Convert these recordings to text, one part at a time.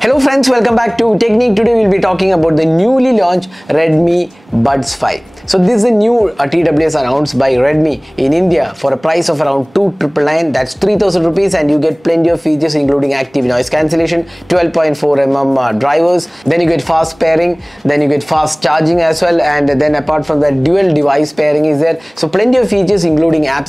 Hello friends, welcome back to Techniqued. Today we'll be talking about the newly launched Redmi Buds 5. So this is a new uh, TWS announced by Redmi in India for a price of around 2999 that's 3000 rupees and you get plenty of features including active noise cancellation, 12.4 mm uh, drivers, then you get fast pairing, then you get fast charging as well and then apart from that dual device pairing is there. So plenty of features including app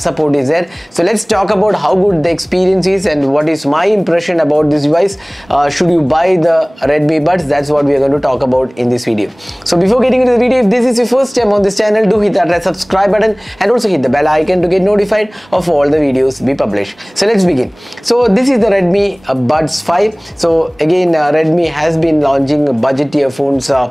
support is there. So let's talk about how good the experience is and what is my impression about this device. Uh, should you buy the Redmi Buds? That's what we are going to talk about in this video. So before getting into the video, if this is your first time on this channel, do hit that red subscribe button and also hit the bell icon to get notified of all the videos we publish. So let's begin. So this is the Redmi uh, Buds 5. So again, uh, Redmi has been launching budget earphones uh,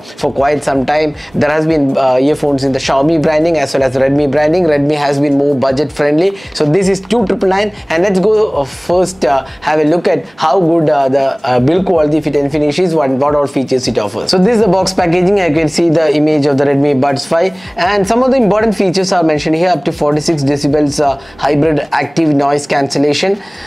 for quite some time. There has been uh, earphones in the Xiaomi branding as well as Redmi branding. Redmi has been more budget friendly. So this is 2999 and let's go uh, first uh, have a look at how good the build quality fit and finish is, what, what all features it offers. So this is the box packaging. I can see the image of the Redmi Buds 5 and some of the important features are mentioned here up to 46 decibels uh, hybrid active noise cancellation.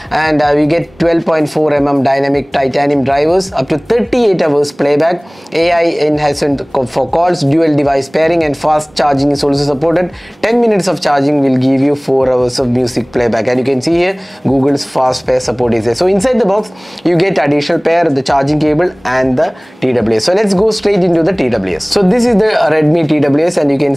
And uh, we get 12.4 mm dynamic titanium drivers up to 38 hours playback. AI enhancement for calls dual device pairing and fast charging is also supported. 10 minutes of charging will give you 4 hours of music playback. And you can see here Google's fast pair support is there. So inside the box you get additional pair of the charging cable and the TWS so let's go straight into the TWS so this is the Redmi TWS and you can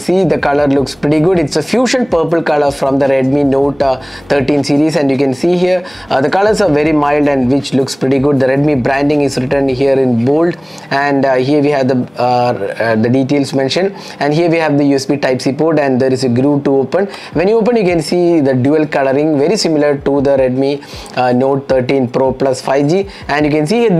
see the color looks pretty good. It's a fusion purple color from the Redmi Note uh, 13 series and you can see here uh, the colors are very mild and which looks pretty good. The Redmi branding is written here in bold and uh, here we have the uh, the details mentioned and here we have the USB type C port and there is a groove to open. When you open you can see the dual coloring very similar to the Redmi uh, Note 13 Pro Plus 5G and you can see here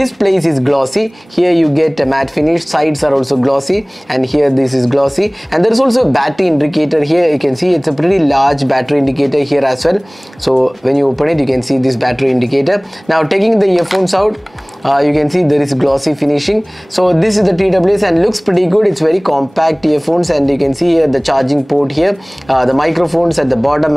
this place is glossy. Here you get a matte finish sides are also glossy and here this is glossy and there is also a battery indicator here. You can see it's a pretty large battery indicator here as well. So when you open it you can see this battery indicator. Now taking the earphones out you can see there is glossy finishing. So this is the TWS and looks pretty good. It's very compact earphones and you can see here the charging port here. Uh, the microphones at the bottom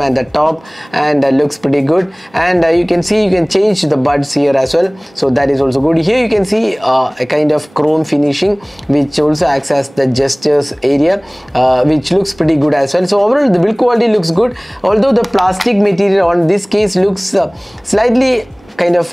and the top and uh, looks pretty good. And uh, you can see you can change the buds here as well. So that is also good. Here you can see uh, a kind of chrome finishing which also acts as the gestures area uh, which looks pretty good as well. So overall the build quality looks good. Although the plastic material on this case looks slightly kind of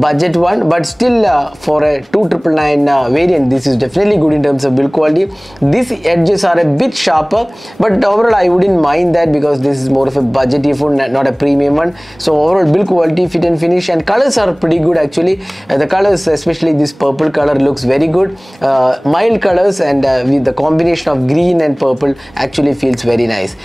budget one but still uh, for a 2999 uh, variant this is definitely good in terms of build quality. These edges are a bit sharper but overall I wouldn't mind that because this is more of a budget earphone not a premium one. So overall build quality fit and finish and colors are pretty good actually. Uh, the colors especially this purple color looks very good. Uh, mild colors and uh, with the combination of green and purple actually feels very nice.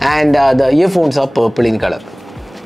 And uh, the earphones are purple in color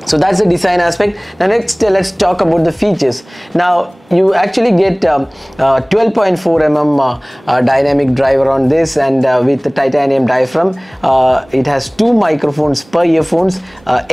so that's the design aspect. Now next uh, let's talk about the features. Now you actually get 12.4 um, uh, mm uh, uh, dynamic driver on this and uh, with the titanium diaphragm. Uh, it has two microphones per earphones.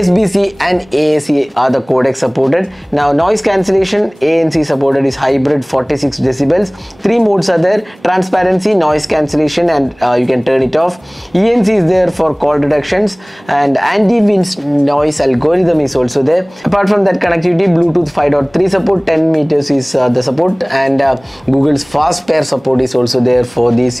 SBC and AAC are the codec supported. Now noise cancellation ANC supported is hybrid 46 decibels. Three modes are there transparency noise cancellation and you can turn it off. ENC is there for call reductions and anti-wind noise algorithm is also there. Apart from that connectivity Bluetooth 5.3 support 10 meters is is uh, the support and uh, Google's fast pair support is also there for these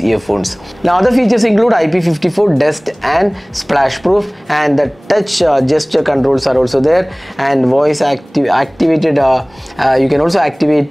earphones. Now other features include IP54 dust and splash proof and the touch uh, gesture controls are also there and voice acti activated uh, uh, you can also activate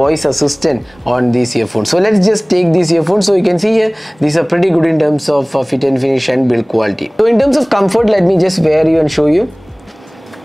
voice assistant on these earphones. So let's just take these earphones so you can see here these are pretty good in terms of fit and finish and build quality. So in terms of comfort let me just wear you and show you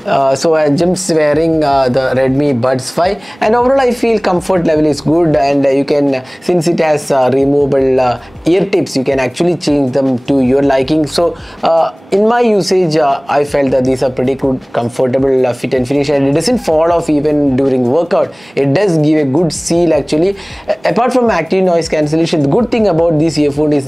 uh, so I'm just wearing uh, the Redmi Buds 5 and overall I feel comfort level is good. And uh, you can since it has uh, removable uh, ear tips you can actually change them to your liking. So uh, in my usage I felt that these are pretty good comfortable fit and finish. And it doesn't fall off even during workout. It does give a good seal actually. Apart from active noise cancellation the good thing about this earphone is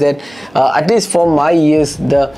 that at least for my ears the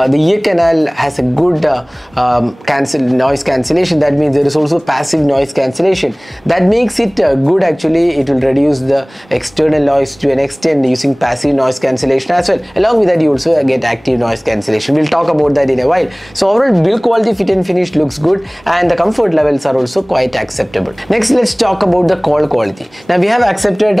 the ear canal has a good um, cancel noise cancellation that means there is also passive noise cancellation. That makes it uh, good actually it will reduce the external noise to an extent using passive noise cancellation as well. Along with that you also get active noise cancellation. We'll talk about that in a while. So overall build quality fit and finish looks good and the comfort levels are also quite acceptable. Next let's talk about the call quality. Now we have accepted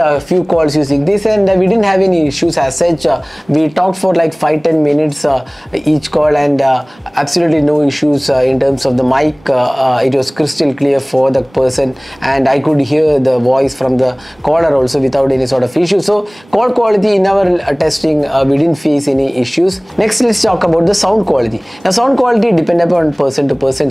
a few calls using this and uh, we didn't have any issues as such. Uh, we talked for like 5 10 minutes uh, each call and uh, absolutely no issues uh, in terms of the mic uh, uh, it was crystal clear for the person and i could hear the voice from the caller also without any sort of issue. So call quality in our uh, testing uh, we didn't face any issues. Next let's talk about the sound quality. Now sound quality depend upon person to person.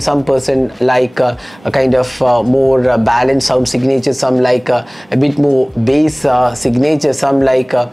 Some person like a kind of more balanced sound signature some like a bit more bass signature some like a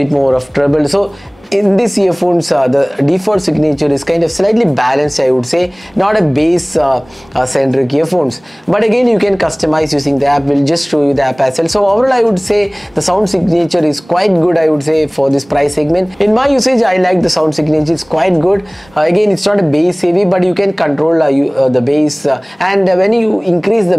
bit more of treble. So in this earphones uh, the default signature is kind of slightly balanced i would say. Not a bass uh, uh, centric earphones. But again you can customize using the app. We'll just show you the app as well. So overall i would say the sound signature is quite good i would say for this price segment. In my usage i like the sound signature. It's quite good. Uh, again it's not a bass heavy but you can control uh, you, uh, the bass and when you increase the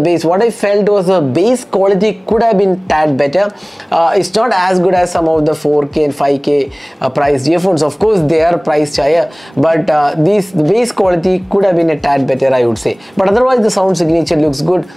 bass what i felt was the bass quality could have been tad better. It's not as good as some of the 4k and 5k price priced earphones of course they are priced higher but uh, these the quality could have been a tad better I would say. But otherwise the sound signature looks good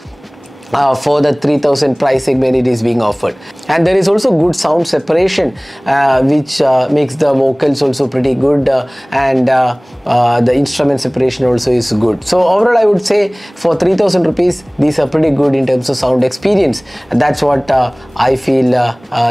uh, for the 3000 price segment it is being offered. And there is also good sound separation uh, which uh, makes the vocals also pretty good uh, and uh, uh, the instrument separation also is good. So overall i would say for 3000 rupees these are pretty good in terms of sound experience. That's what i feel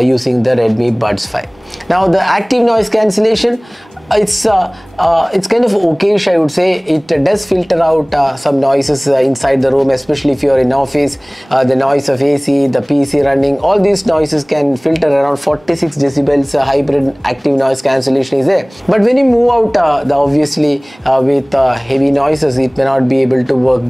using the redmi buds 5 now the active noise cancellation it's uh, uh, it's kind of okayish I would say. It does filter out uh, some noises uh, inside the room especially if you're in office uh, the noise of AC the PC running. All these noises can filter around 46 decibels hybrid active noise cancellation is there. But when you move out the obviously with heavy noises it may not be able to work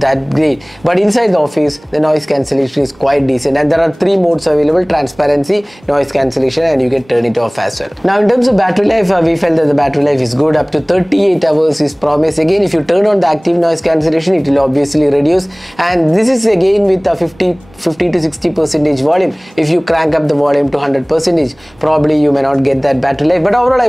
that great. But inside the office the noise cancellation is quite decent. And there are three modes available transparency noise cancellation and you can turn it off as well. Now in terms of battery life uh, we felt that the battery life is good. Up to 38 hours is promised again if you turn on the active noise cancellation it will obviously reduce. And this is again with a 50 50 to 60 percentage volume. If you crank up the volume to 100 percentage probably you may not get that battery life. But overall i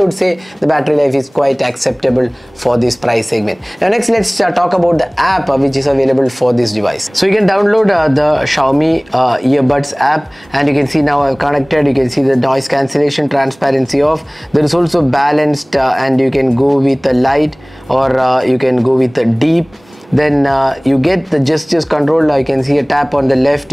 would say the battery life is quite acceptable for this price segment. Now next let's uh, talk about the app uh, which is available for this device. So you can download uh, the xiaomi uh, earbuds app and you can see now i've connected. You can see the noise cancellation transparency off there is also balanced and you can go with a light or you can go with a deep then uh, you get the gestures control I can see a tap on the left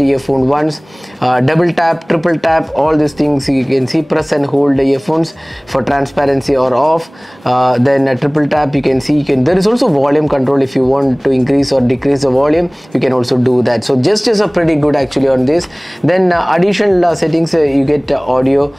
earphone once uh, double tap triple tap all these things you can see. Press and hold the earphones for transparency or off. Uh, then a triple tap you can see you can there is also volume control. If you want to increase or decrease the volume you can also do that. So gestures are pretty good actually on this. Then uh, additional uh, settings uh, you get audio.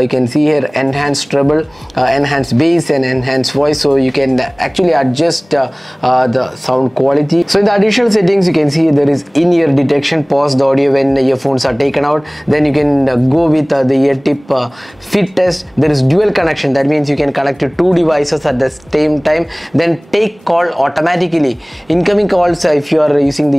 You can see here enhanced treble enhanced bass and enhanced voice. So you can actually adjust the sound quality. So in the additional settings you can see there is in-ear detection pause the audio when the earphones are taken out. Then you can uh, go with uh, the ear tip uh, fit test. There is dual connection. That means you can connect to two devices at the same time then take call automatically. Incoming calls uh, if you are using the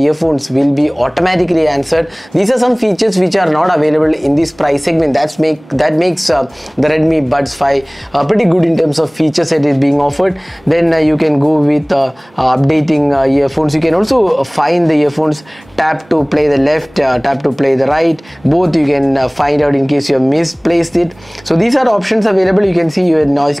earphones will be automatically answered. These are some features which are not available in this price segment. That's make that makes uh, the redmi buds 5 uh, pretty good in terms of features that is being offered. Then you can go with updating earphones. You can also find the earphones tap to play the left uh, tap to play the right. Both you can uh, find out in case you have misplaced it. So these are options available. You can see your noise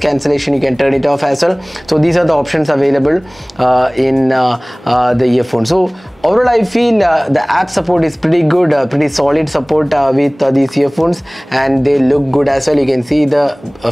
cancellation. You can turn it off as well. So these are the options available uh, in the earphone so overall i feel uh, the app support is pretty good uh, pretty solid support uh, with these earphones and they look good as well. You can see the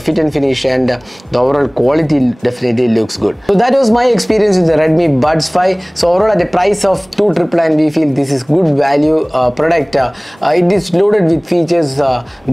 fit and finish and the overall quality definitely looks good. So that was my experience with the redmi buds 5 so overall at the price of 2 triple nine we feel this is good value uh, product. Uh, uh, it is loaded with features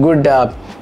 good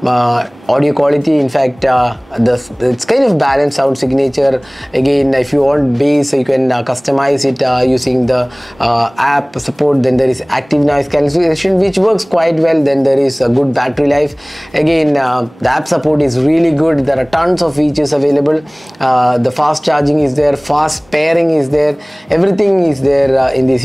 uh, audio quality in fact uh, the, it's kind of balanced sound signature. Again if you want bass you can uh, customize it uh, using the uh, app support. Then there is active noise cancellation which works quite well. Then there is a good battery life. Again uh, the app support is really good. There are tons of features available. The fast charging is there fast pairing is there. Everything is there in this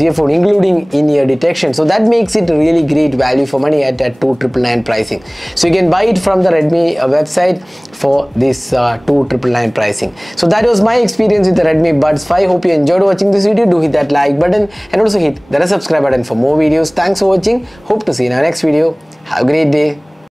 earphone including in-ear detection. So that makes it really great value for money at, at 2999 pricing. So you can buy it from the redmi uh, website for this uh, 2999 pricing. So that was my experience with the redmi buds. 5 hope you enjoyed watching this video. Do hit that like button and also hit the subscribe button for more videos. Thanks for watching. Hope to see you in our next video. Have a great day